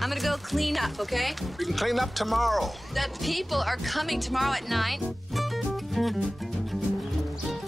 I'm gonna go clean up, okay? We can clean up tomorrow. The people are coming tomorrow at nine.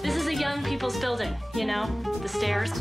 This is a young people's building, you know? The stairs.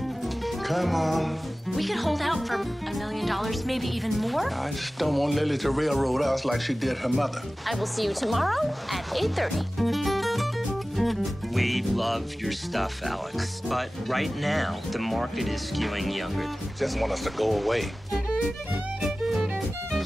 Come on. We could hold out for a million dollars, maybe even more. I just don't want Lily to railroad us like she did her mother. I will see you tomorrow at 8.30. We love your stuff, Alex. But right now, the market is skewing younger. Just want us to go away.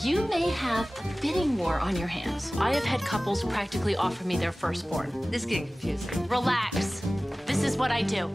You may have a bidding war on your hands. I have had couples practically offer me their firstborn. This is getting confusing. Relax. This is what I do.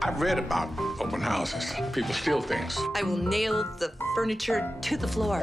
I've read about open houses. People steal things. I will nail the furniture to the floor.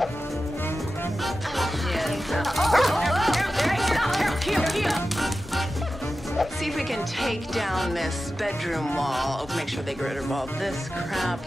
See if we can take down this bedroom wall. Make sure they get rid of all this crap.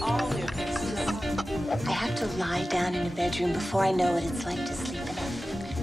All new I have to lie down in a bedroom before I know what it's like to sleep in it.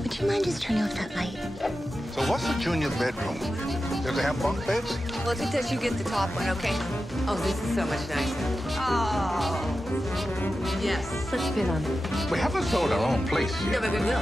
Would you mind just turning off that light? So what's a junior bedroom? Does it have bunk beds? Look at this, you get the top one, okay? Oh, this is so much nicer. Oh. Yes. Let's bid on it. We haven't sold our own place No, yet. but we will.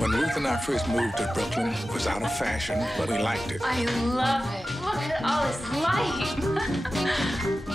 When Ruth and I first moved to Brooklyn, it was out of fashion, but we liked it. I love it. Look at all this light.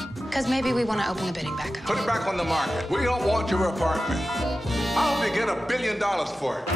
Because maybe we want to open the bidding back up. Put it back on the market. We don't want your apartment. I hope you get a billion dollars for it.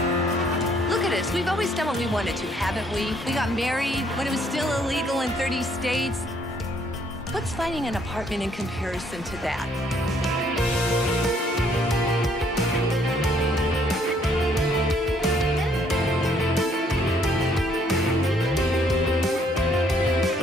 Look at us. We've always done what we wanted to, haven't we? We got married when it was still illegal in 30 states. What's finding an apartment in comparison to that?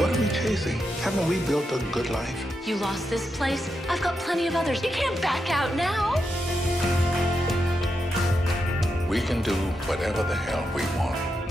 What are we chasing? Haven't we built a good life? You lost this place? I've got plenty of others. You can't back out now. We can do whatever the hell we want.